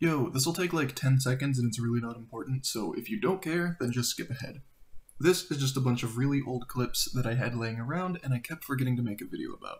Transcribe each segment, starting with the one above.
Yo, this'll take like 10 seconds and it's really not important, so if you don't care, then just skip ahead. This is just a bunch of really old clips that I had laying around and I kept forgetting to make a video about.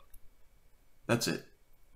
That's it.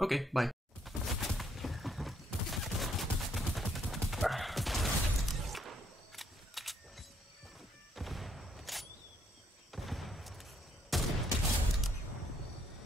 Okay, bye.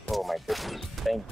Oh my goodness, thank.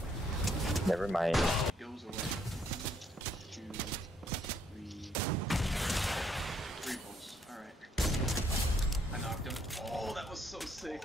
Never mind. Goes away. Two, three, three pulls. Alright. I knocked him. Oh, that was so sick.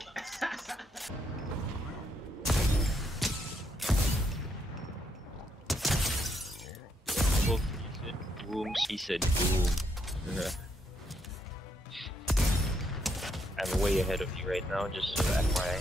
Boom, he said boom, she said boom. I'm way ahead of you right now, just so FYI.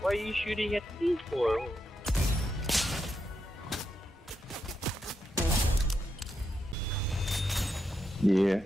Why are you shooting at me for? Yeah.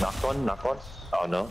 Knock on, knock on. Oh no.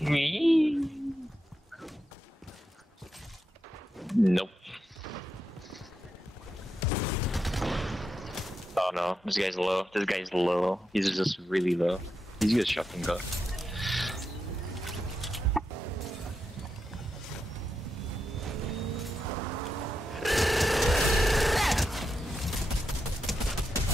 Me? Nope. Oh no, this guy's low. This guy's low. He's just really low. He's just shotgun gun.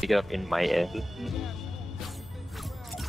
Pick it up in my end.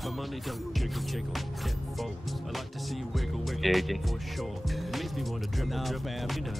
My money don't jiggle jiggle, get folds. I like to see you wiggle wiggle Yeah, okay. for sure. It makes me want to dribble dribble, you know.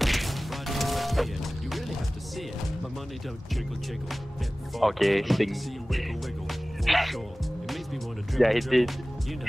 Riding on my you really have to see it. My money don't jiggle jiggle, get folds. Okay, I like sing. To see you wiggle wiggle for sure. It makes me want to dribble Yeah, he dribble, did. You know,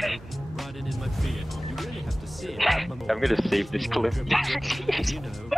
riding in my Fiat, you really have to see it. My I'm gonna save this makes me wanna clip. dribble, dribble, you know,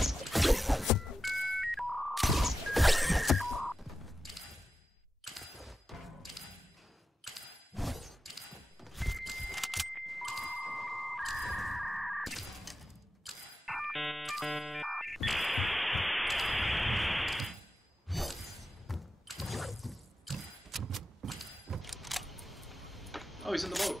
Oh, he's in the boat.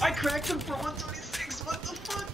I cracked him for 126, what the fuck?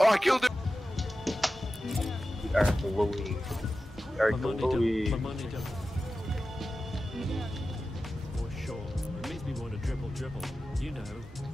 Oh, I killed him. Are glowy. Are My money don't, my glowy. money don't. For sure. It makes me want to dribble, dribble. You know,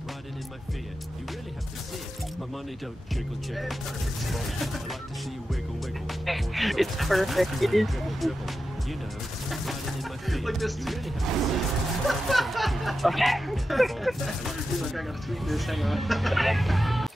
riding in my Fiat. You really have to see it. My money don't jiggle, jiggle. I like to see you wiggle, wiggle. For sure. It's perfect. It is. Dribble, dribble. You know, riding in. Like this You dude. really have to see it. My money don't jiggle, jiggle. He's like, I gotta tweet this, hang on.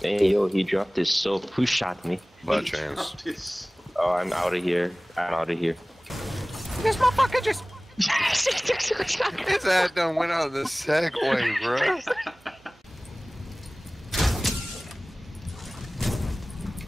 Hey yo, he dropped his soap. Who shot me? By chance. Oh, I'm out of here. I'm out of here. This motherfucker just. His ass done went out of the Segway, bro.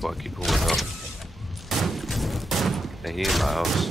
Fuck you pulling up. And he in my house.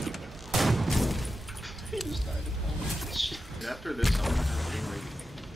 He just died of hell. After this, I'm gonna have to like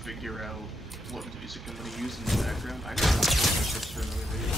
figure out what music I'm gonna use in the background. I got tips for another video.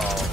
Oh,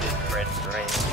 different right. On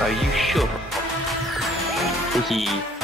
Are you sure? He.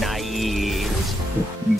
Nice.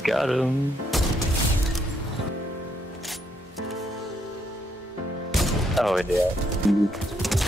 Got him. Oh yeah.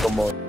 Come on.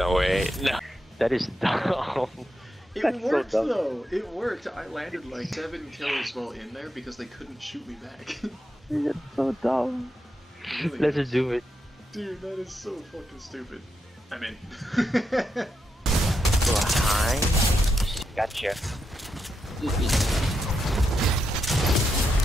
No way. No. That is dumb. It That's so worked dumb. though. It worked. I landed like seven kills while in there because they couldn't shoot me back. That's so dumb. Really Let's just do it. Dude, that is so fucking stupid. I'm in. Behind. Gotcha.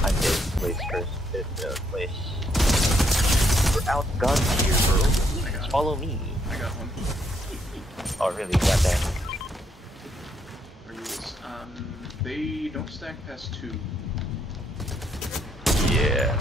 I'm this place first. This uh, place. We're outgunned here, bro. I got Just it. follow me. I got one. Oh, really? Got that. Where you is? Um, they don't stack past two. Yeah.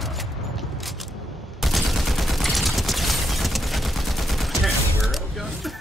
And we're outgunned.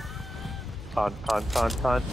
Ton, ton, ton, ton.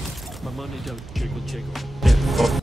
My money don't jiggle jiggle. Yeah.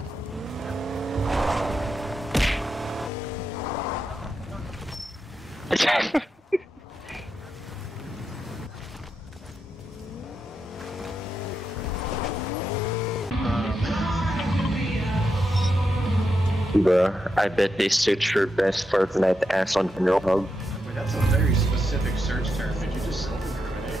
Bruh, I bet they search for best Fortnite ass on Pornhub. Wait, that's a very specific search term. Did you just self-incriminate?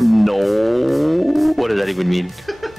No. What does that even mean?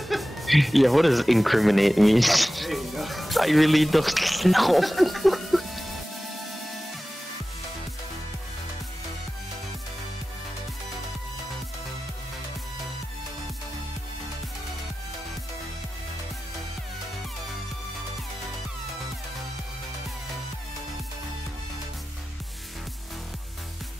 yeah, what does incriminate mean? There you go. I really don't know.